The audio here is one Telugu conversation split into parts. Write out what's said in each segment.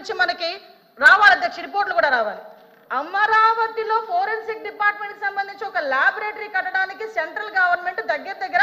నుంచి మనకి రావాలి అధ్యక్ష రిపోర్ట్లు కూడా రావాలి. అమరావతిలో ఫోరెన్సిక్ డిపార్ట్మెంట్కి సంబంధించి ఒక ల్యాబొరేటరీ కట్టడానికి సెంట్రల్ గవర్నమెంట్ దగ్గర దగ్గర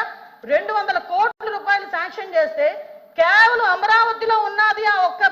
రెండు వందల కోట్ల రూపాయలు శాంక్షన్ చేస్తే కేవలం అమరావతిలో ఉన్నది ఆ ఒక్క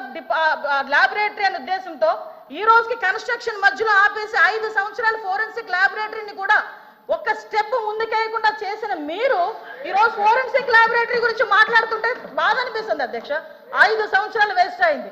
ల్యాబొరేటరీ అనే ఉద్దేశంతో ఈ రోజుకి కన్స్ట్రక్షన్ మధ్యలో ఆపేసి ఐదు సంవత్సరాలు ఫోరెన్సిక్ ల్యాబొరేటరీని కూడా ఒక్క స్టెప్ ముందుకేయకుండా చేసిన మీరు ఈ రోజు ఫోరెన్సిక్ ల్యాబొరేటరీ గురించి మాట్లాడుతుంటే బాధ అనిపిస్తుంది అధ్యక్ష. ఐదు సంవత్సరాలు వేస్ట్ అయింది.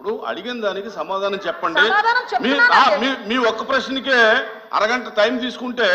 ఇప్పుడు అడిగిన దానికి సమాధానం చెప్పండి. మీ ఒక్క ప్రశ్నకే అరగంట టైం తీసుకుంటే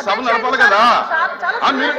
సభ నడపాలి కదా. మీరు.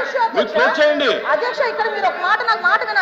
క్లోజ్ చేయండి.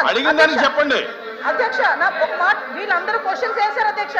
అడిగిన దానికి చెప్పండి. అధ్యక్ష నా ఒక మాట వీళ్ళందరూ క్వశ్చన్స్ వేశారు అధ్యక్ష.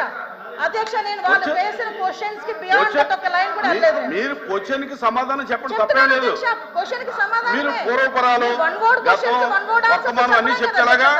అధ్యక్ష నేను వాళ్ళు Question- వేసిన క్వశ్చన్స్కి బియాండ్ Question- ఒక లైన్ కూడా. మీరు క్వశ్చన్కి సమాధానం చెప్పండి తప్పేం లేదు. అధ్యక్ష. క్వశ్చన్కి సమాధానం మీరు పూర్వపరాలు, వన్ వర్డ్ గతం, క్వశ్చన్స్ వన్ వర్డ్ వర్తమానం అన్నీ?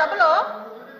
సభలో.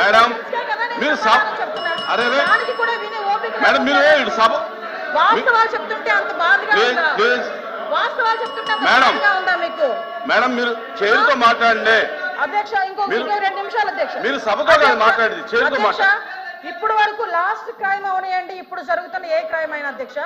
మేడం, మీరు. అరే మేడం సభ వాస్తవాలు చెప్తుంటే అంత బాధగా ఉందా. వాస్తవాలు చెప్తుంటే మేడం. ఉందా మీకు మేడం మీరు మాట్లాడండి అధ్యక్ష ఇంకో రెండు నిమిషాలు అధ్యక్ష మీరు సభతో కాదు మాట్లాడేది, మాట్లాడండి. ఇప్పుడు వరకు లాస్ట్ క్రైమ్ అవనియండి ఇప్పుడు జరుగుతున్న ఏ క్రైమ్ అయినా అధ్యక్ష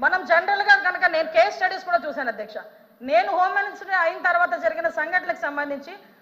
మనం జనరల్గా కనుక నేను కేస్ స్టడీస్ కూడా చూశాను అధ్యక్ష నేను హోమ్ మినిస్టర్ అయిన తర్వాత జరిగిన సంఘటనలకు సంబంధించి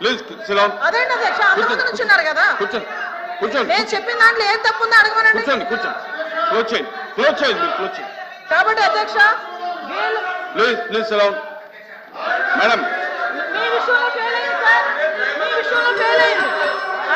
ప్లీజ్ సిలాన్ అదేంటి అధ్యక్ష అందరు ముందు నుంచున్నారు కదా. కూర్చోండి కూర్చోండి. నేను చెప్పిన దాంట్లో ఏం తప్పు ఉందో అడగమనండి. కూర్చోండి కూర్చోండి. క్లోజ్ చేయండి క్లోజ్ చేయండి మీరు క్లోజ్ చేయండి. కాబట్టి అధ్యక్ష వీళ్ళు ప్లీజ్ ప్లీజ్ సిలాన్ మేడం మీ విషయంలో ఫెయిల్ అయింది సార్. మీ విషయంలో ఫెయిల్ అయింది.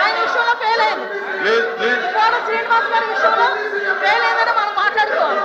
ఆయన విషయంలో ఫెయిల్ అయింది. ప్లీజ్ ప్లీజ్ కోట శ్రీనివాస్ గారి విషయంలో ఫెయిల్ అయిందని మనం మాట్లాడుకోవాలి.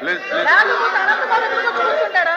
ప్లీజ్ ప్లీజ్ లేకపోతే అనంతబాబు కూర్చుంటాడా?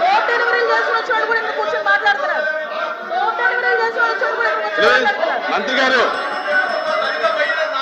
డోర్ డెలివరీలు చేసిన కూడా కూర్చొని మాట్లాడుతున్నారు. మంత్రి గారు.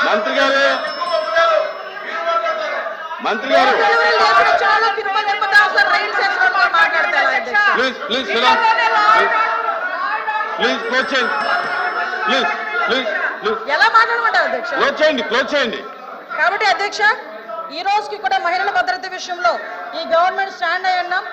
మంత్రి గారు. మంత్రి గారు. ప్లీజ్ ప్లీజ్ ప్లీజ్ క్లోజ్ చేయండి. ప్లీజ్ ప్లీజ్ ఎలా మాట్లాడమంటారు అధ్యక్ష? క్లోజ్ చేయండి క్లోజ్ చేయండి. కాబట్టి అధ్యక్ష ఈ రోజుకి కూడా మహిళల భద్రత విషయంలో ఈ గవర్నమెంట్ స్టాండ్ అయి ఉన్నాం.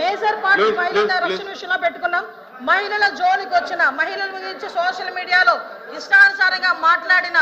మేజర్ పార్టీ మహిళల రక్షణ. విషయంలో పెట్టుకున్నాం. మహిళల జోలికి వచ్చిన మహిళల గురించి సోషల్ మీడియాలో ఇష్టానుసారంగా మాట్లాడిన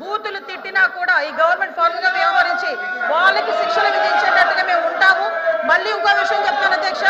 బూతులు తిట్టినా కూడా ఈ గవర్నమెంట్ ఫార్మ్ వ్యవహరించి వాళ్ళకి శిక్షలు విధించేటట్టుగా మేము ఉంటాము. మళ్ళీ ఇంకో విషయం చెప్తాను అధ్యక్ష.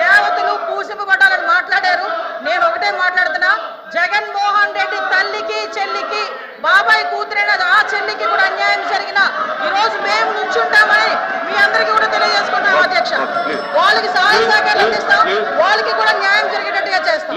దేవతలు పూసిపబడాలని మాట్లాడారు. నేను ఒకటే మాట్లాడుతున్నా. జగన్ మోహన్ రెడ్డి తల్లికి చెల్లికి బాబాయ్ కూతురైన ఆ చెల్లికి కూడా అన్యాయం జరిగిన ఈ రోజు మేము నుంచుంటామని మీ అందరికీ వాళ్ళకి సహాయ సహకారాలు అందిస్తాం. వాళ్ళకి కూడా న్యాయం జరిగేటట్టుగా చేస్తాం.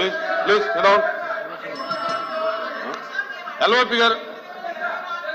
ఎల్ఓపి గారు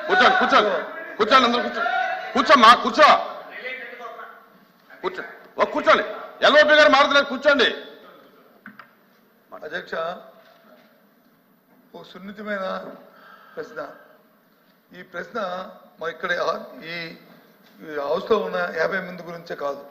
కూర్చోండి కూర్చోండి. కూర్చోండి అందరూ కూర్చోండి కూర్చోమ్మా కూర్చో. కూర్చో ఓ కూర్చోండి. ఎల్ఓపి గారు మారుతున్నారు కూర్చోండి. అధ్యక్ష ఒక సున్నితమైన ప్రశ్న. ఈ ప్రశ్న మా ఇక్కడ ఈ ఈ హౌస్లో ఉన్న యాభై మంది గురించే కాదు.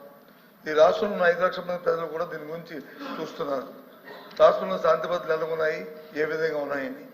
ఈ రాష్ట్రంలో ఉన్న ఐదు లక్షల మంది ప్రజలు కూడా దీని గురించి చూస్తున్నారు. రాష్ట్రంలో శాంతి భద్రతలు ఎలా ఉన్నాయి? ఏ విధంగా ఉన్నాయని.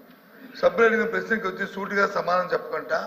సభ్యులు అడిగిన ప్రశ్నకి వచ్చి సూటిగా సమాధానం చెప్పకుండా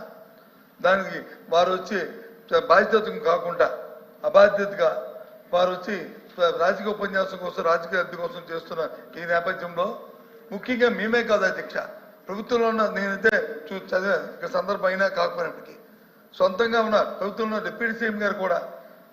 దానికి వారు వచ్చి బాధ్యత కాకుండా అబాధ్యతగా వారు వచ్చి రాజకీయ ఉపన్యాసం కోసం రాజకీయ అద్దె కోసం చేస్తున్న ఈ నేపథ్యంలో ముఖ్యంగా మేమే కాదు అధ్యక్ష. ప్రభుత్వంలో ఉన్న నేనైతే చూ చదివా ఇక సందర్భం అయినా కాకపోయినప్పటికీ. సొంతంగా ఉన్న ప్రభుత్వంలో డిప్యూటీ సీఎం గారు కూడా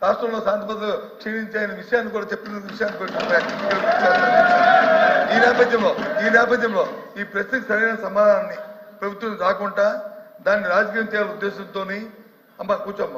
రాష్ట్రంలో శాంతి భద్రతలు విషయాన్ని కూడా చెప్పిన విషయాన్ని కూడా ఈ నేపథ్యంలో ఈ నేపథ్యంలో ఈ ప్రశ్నకు సరైన సమాధానాన్ని ప్రభుత్వం రాకుండా దాన్ని రాజకీయం చేయాలనే ఉద్దేశంతో అమ్మ కూర్చోమ్మ.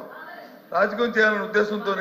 రాజకీయం చేయాలనే ఉద్దేశంతో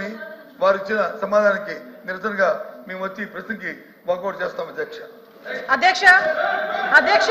వారు ఇచ్చిన సమాధానానికి నిరసనగా మేము వచ్చి ఈ ప్రశ్నకి వాకౌట్ చేస్తాం అధ్యక్ష. అధ్యక్ష అధ్యక్ష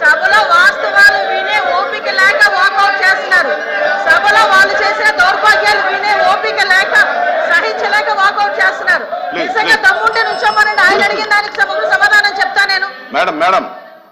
సభలో వాస్తవాలు వినే ఓపిక లేక వాకౌట్ చేస్తున్నారు సభలో వాళ్ళు చేసిన దౌర్భాగ్యాలు వినే ఓపిక లేక సహించలేక వాకౌట్ చేస్తున్నారు Please, నిజంగా please. దమ్ముంటే నుంచోమనండి ఆయన అడిగిన దానికి సమగ్ర సమాధానం చెప్తా నేను మేడం మేడం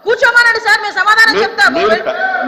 కూర్చోమనండి సార్ మేము సమాధానం మీ- చెప్తాము మీరు-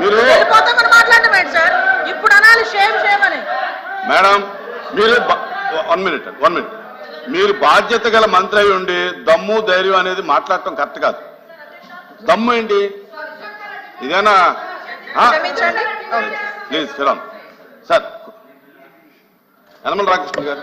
మీరు- వెళ్ళిపోతామని మాట్లాడటం ఏంటి సార్? ఇప్పుడు అనాలి షేమ్ షేమ్ అని. మేడం మీరు వన్ మినిట్ వన్ మినిట్. మీరు బాధ్యత గల మంత్రి అయి ఉండి దమ్ము ధైర్యం అనేది మాట్లాడటం కరెక్ట్ కాదు. దమ్ము ఏంటి? ఇదేనా? ప్లీజ్ శ్రీరామ్ సార్ యనమల రామకృష్ణ గారు.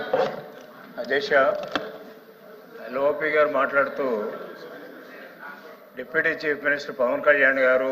అధ్యక్ష లోపి గారు మాట్లాడుతూ deputy chief minister Pawan Kalyan గారు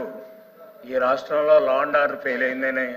ఈ రాష్ట్రంలో లా అండ్ ఆర్డర్ ఫెయిల్ అయిందని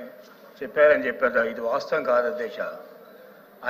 చెప్పారని చెప్పారు ఇది వాస్తవం కాదు అధ్యక్ష.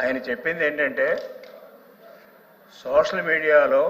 ఆయన చెప్పింది ఏంటంటే సోషల్ మీడియాలో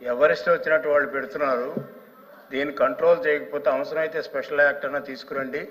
ఎవరిష్టం వచ్చినట్టు వాళ్ళు పెడుతున్నారు దీన్ని కంట్రోల్ చేయకపోతే అవసరమైతే స్పెషల్ యాక్ట్ అన్న తీసుకురండి.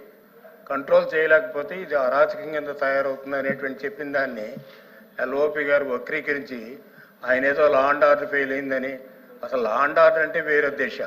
కంట్రోల్ చేయలేకపోతే ఇది అరాచకం కింద తయారవుతుంది అనేటువంటి చెప్పిన దాన్ని ఎల్ఓపి గారు వక్రీకరించి ఆయన ఏదో లా అండ్ ఆర్డర్ ఫెయిల్ అయిందని. అసలు లా అండ్ ఆర్డర్ అంటే వేరే దేశ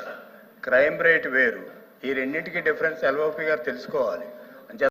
క్రైమ్ రేట్ వేరు. ఈ రెండింటికి డిఫరెన్స్ ఎల్ఓపి గారు తెలుసుకోవాలి.